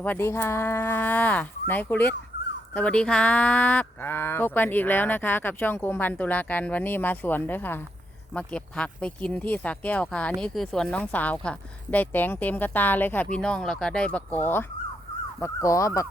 สวัสดีค่ะนายคุริศสวัสดีครับครับพบกันสวัสดีอีกแล้วรับนะคะ กับช่องโคมพันตุลาการวันนี้มาสวนด้วยค่ะ มาเก็บผักไปกินที่สาแก้วค่ะ อันนี้คือสวนน้องสาวค่ะ ได้แตงเต็มกระตาเลยค่ะ พี่น้องแล้วก็ได้บักกอบักกอบัก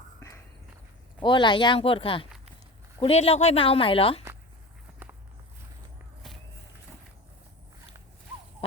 โอ้หลายอย่างโพดค่ะคุริศเราค่อยมาเอาใหม่เหรอไป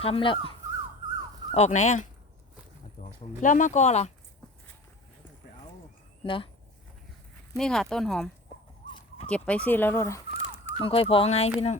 คำแล้ว ออกไหนอะ แล้วมะกอเหรอไปเอาเนอะนี่ค่ะ ต้นหอม เก็บไปสิแล้วรถอะมันค่อยพอไงพี่น้อง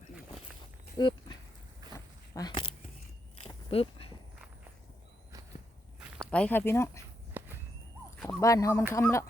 อึบไปปึ๊บไปค่ะพี่น้องกลับบ้านเฮามันค่ำแล้ว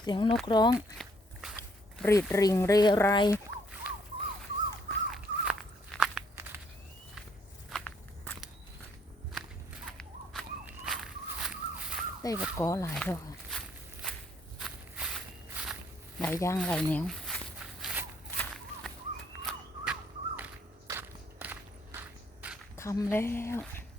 เสียงนกร้อง รีดริงเรไร ได้บ กกอหลายแล้วค่ะหลายอย่างหลายแนวคำแล้ว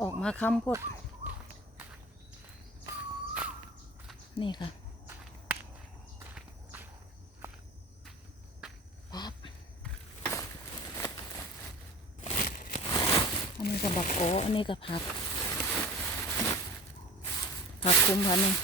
ออกมาคำพดนี่ค่ะปั๊บอันนี้ก็บักโกอันนี้ก็ผัก ผักคุ้มพันนี่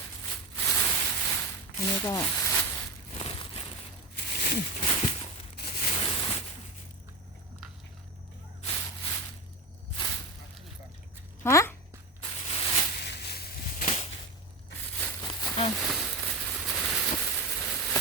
อันนี้ก็อืมฮะอะ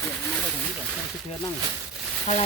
เดี๋ยวมันก็ถึงที่ก่อนใช่ที่เพื่อนนั่งอะไร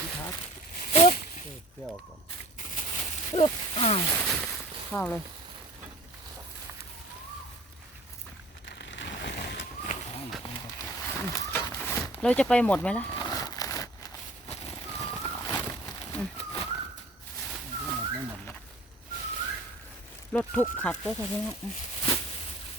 ที่พักอึ๊บเออเพื่อออกก่อนอึ๊บอ่าเข้าเลย เราจะไปหมดไหมล่ะไม่หมดแล้วรถทุกผักด้วยค่ะพี่น้องอืม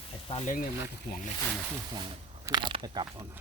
ไอ้ซาเล้งเนี่ยมันจะห่วงเลยที่มันที่ห่วงพี่อัพจะกลับเอานะ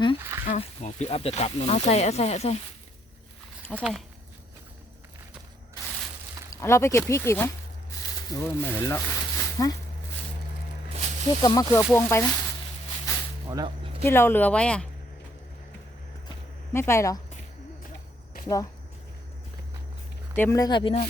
หึเอาห่วงพี่อัพจะกลับนู่นเอาใส่เอาใส่เอาใส่เอาใส่เอาเราไปเก็บพริกอีกไหมโอ้ยไม่เห็นแล้วพริกกับมะเขือพวงไปไหมเอาแล้วที่เราเหลือไว้อะ ไม่ไปเหรอเหรอ เต็มเลยค่ะพี่น้อง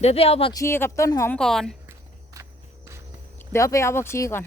เดี๋ยวไปเอาผักชีกับต้นหอมก่อน เดี๋ยวไปเอาผักชีก่อน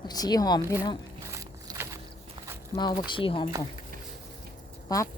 ผักชีหอมพี่น้อง มาเอาผักชีหอมก่อน ปั๊บ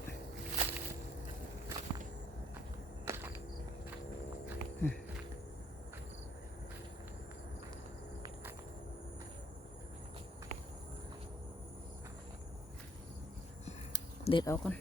ด็ดเอาก่อน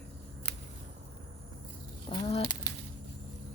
ปัด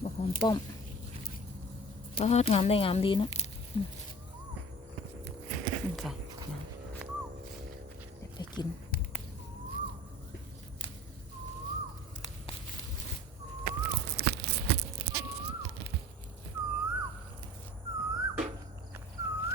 บักหอมป้อมปัดงามได้งามดีเนะอืมอืมค่ะงายไปกิน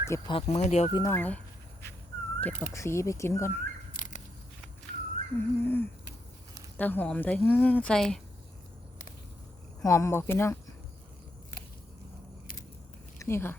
เก็บผักมือเดียวพี่น้องเลย เก็บผักสีไปกินก่อน อื แต่หอมแต่ใส่หอมบอกพี่น้อง นี่ค่ะ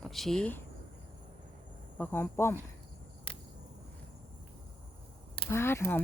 ผักชีผักหอมป้อมพาดหอม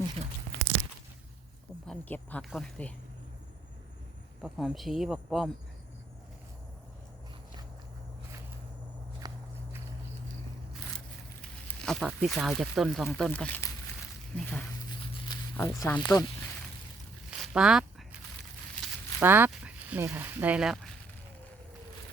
นี่ค่ะผมพันเก็บผักก่อนสิผักหอมชีบักป้อม เอาผักพี่สาวจากต้นสองต้นกันนี่ค่ะ เอาสามต้นปั๊บปั๊บนี่ค่ะ ได้แล้ว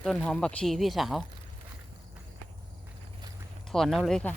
ต้นหอมบักชีพี่สาว ถอนเอาเลยค่ะ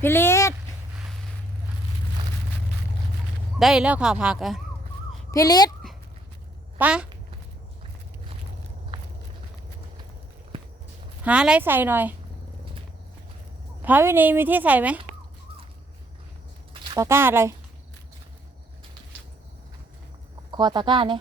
พี่ลิศได้แล้วค่ะผักอะพี่ลิศปะหาอะไรใส่หน่อยพระวินีมีที่ใส่ไหมตะกร้าอะไร คอตะกร้าเนี่ย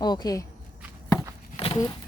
โอเคปึ๊บ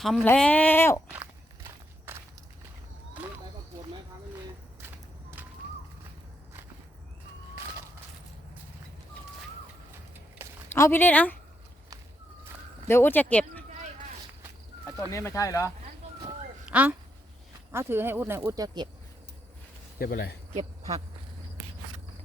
ทำแล้วนี่ใบประกวดไหมครับไม่มีเอาพี่เล่นเอาเดี๋ยวอุดจะเก็บไอ้ต้นนี้ไม่ใช่เหรอเอาเอาถือให้อุดหน่อยอุดจะเก็บ เก็บอะไร เก็บผัก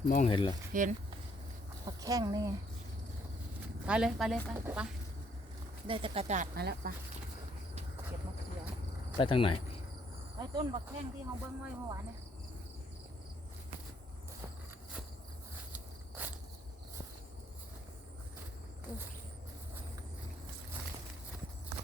มองเห็นเหรอ เห็น ผักแข้งนี่ไงไปเลย ไปเลย ไปไปได้จะกระจาดมาแล้วไป เก็บมะเขือไปทางไหนไปต้นผักแข้งที่เขาเบิ้งไว้เมื่อวานเนี่ย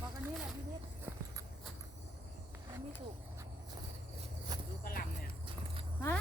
บอกอันนี้แหละพี่เล็กมันไม่สุก ดูกระลำเนี่ย ฮะ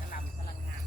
กระลำกำลังงาม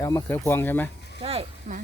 แล้วมะเขือพวงใช่ไหมใช่มา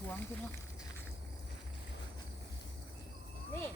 หวงขึ้นมานี่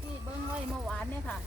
ที่เบิ้งไว้เมื่อวานเนี่ยค่ะ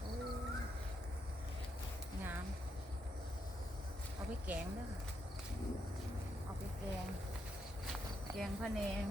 โอ้งาม เอาไปแกงเด้วยค่ะ เอาไปแกง แกงพะแนง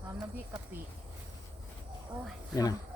หอมน้ำพริกกะปิ โอ้ยนี่นะจ้ะ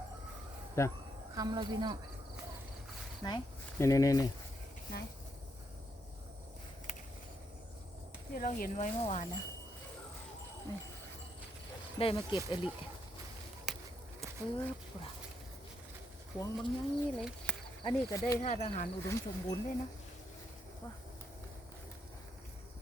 คำเลยพี่น้องไหนนี่นี่นี่นี่ไหนที่เราเห็นไว้เมื่อวานนะนี่ได้มาเก็บเอลิปึ๊บว่ะหวงบางอย่างนี้เลย อันนี้ก็ได้ท่าทหารอุดมสมบูรณ์ด้วยนะ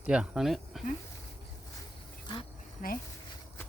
เจ้าทางนี้ไหน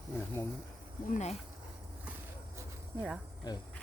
นี่นะมุมนี้มุมไหน นี่เหรอเออท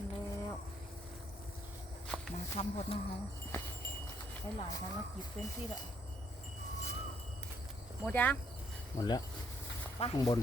ำแล้วมาทำพดนะฮะไปหลายภารกิจเป็นที่ละหมดยังหมดแล้วไปข้างบน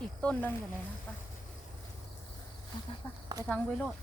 อีกต้นหนึงอยู่ไหนนะไปไปไปไปไปทางไวโรด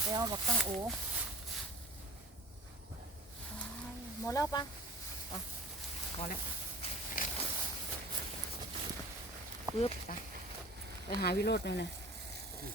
ไปเอาบักตั้งโอไปหมดแล้วปะไปพอแล้วปึ๊บไป ไปหาวิโรดเลยนะ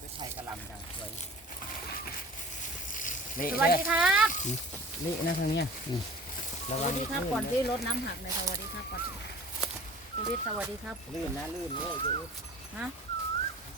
ไปไทยกระลำจังสวยสวัสดีครับ เละนะทางเนี้ยอืมสวัสดีครับก่อนที่รถน้ำหักเลยสวัสดีครับก่อนคุณฤทธิ์สวัสดีครับ ลื่นนะลื่นเลยจะฮะ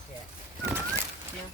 เดี๋ยว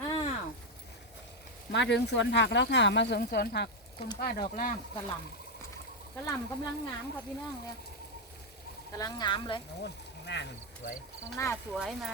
อ้าว มาถึงสวนผักแล้วค่ะ มาถึงสวนผักคุณป้าดอกล่ามกระหล่ำกระหล่ำกำลังงามค่ะพี่น้องเนี่ย กำลังงามเลยโน่นข้างหน้านี่สวยข้างหน้าสวยมา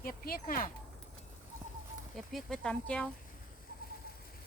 เก็บพริกค่ะ เก็บพริกไปตำแก้ว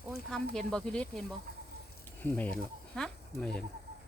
โอ้ยทำเห็นบ่พิริศเห็นบ่ไม่เห็นหรอกฮะ ไม่เห็น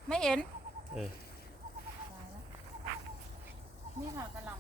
ไม่เห็น เออตายแล้วนี่ค่ะกระหลำ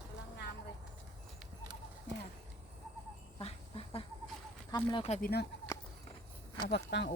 กำลังงามเลย เนี่ยไปไปไปทำแล้วค่ะพี่น้อง เอาบักตั้งโอ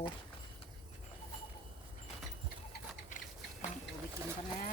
ตั้งโอไปกินกันนะ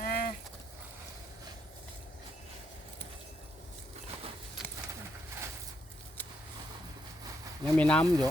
ยังมีน้ำอยู่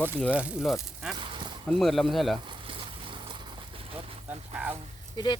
รถอยู่เลยอีรถมันมืดแล้วไม่ใช่เหรอรถตอนเช้าพี่เด็ด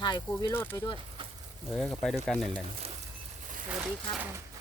ถ่ายครูวิโรธไปด้วย เออก็ไปด้วยกันนี่แหละสวัสดีครับนะ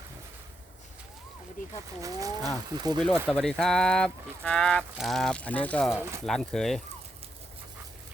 สวัสดีครับผมอ่าคุณครูวิโรจน์สวัสดีครับสวัสดีครับ ครับ อันนี้ก็หลานเขย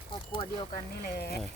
ครอบครัวเดียวกันนี่แหละเออ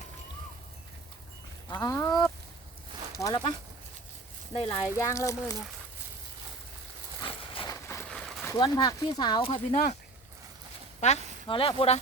อ๋อพอแล้วปะได้หลายอย่างแล้วมือเนี่ยสวนผักพี่สาวค่ะพี่น้องไปพอแล้วพูดอะ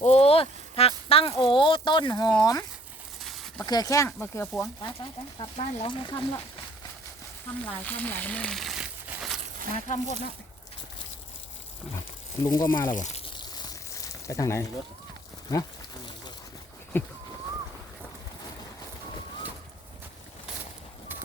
โอ้ยผักตั้งโอต้นหอมมะเขือแข้งมะเขือพวงไปไปไปกลับบ้านแล้วให้ค่ำแล้วค่ำหลายค่ำหลายนี่ มาค่ำพวกนะลุงก็มาแล้วบ่ไปทางไหนรถฮะ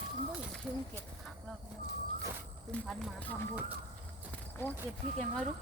คุณก็เห็นเพิ่งเก็บผักแล้วคุณคุณพันหมาค่ำพวกโอ้เก็บพริกยังไงดู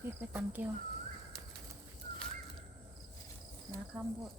พริกไปตำเกียวมาค่ำพวก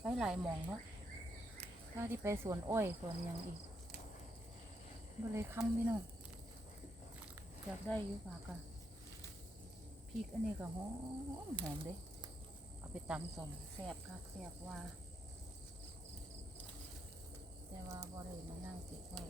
ไปหลายหมองแล้วถ้าที่ไปสวนอ้อยสวนหยังอีก ก็เลยคำพี่น้องอยากได้อยู่ฝากกันพริกอันนี้ก็หอมหอมเด้เอาไปตำสมแซ่บคักแซ่บว่าแต่ว่าบ่ได้มานั่งเก็บไว้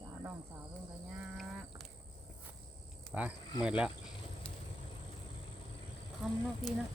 สาวน้องสาวเพิ่งก็ยากไปมืดแล้ว คำเนาะพี่เนาะ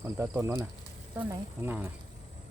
คนต้นต้นนั้นน่ะต้นไหนข้างหน้าน่ะ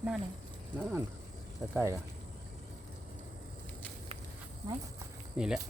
หน้าไหนนั่นใกล้ๆกันไหนนี่แหละ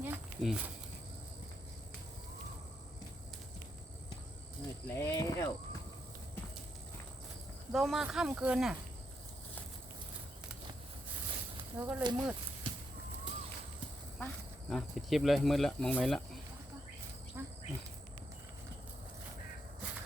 เนี่ยอืมมืดแล้วเรามาค่ำเกินน่ะเราก็เลยมืด อะปิดคลิปเลยมืดแล้วมองไม่ละ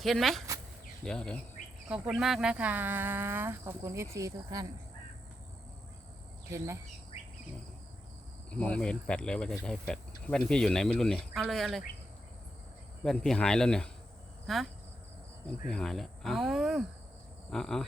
เห็นไหม เดี๋ยวเดี๋ยวขอบคุณมากนะคะ ขอบคุณเอฟซีทุกท่าน เห็นไหม มองไม่เห็นแฟดเลยว่าจะใช้แฟดแว่นพี่อยู่ไหนไม่รู้เนี่ย เอาเลยเอาเลย แว่นพี่หายแล้วเนี่ย ฮะ แว่นพี่หายแล้วเอะเอาอะอะ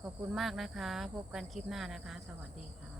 ขอบคุณมากนะคะ พบกันคลิปหน้านะคะ สวัสดีค่ะ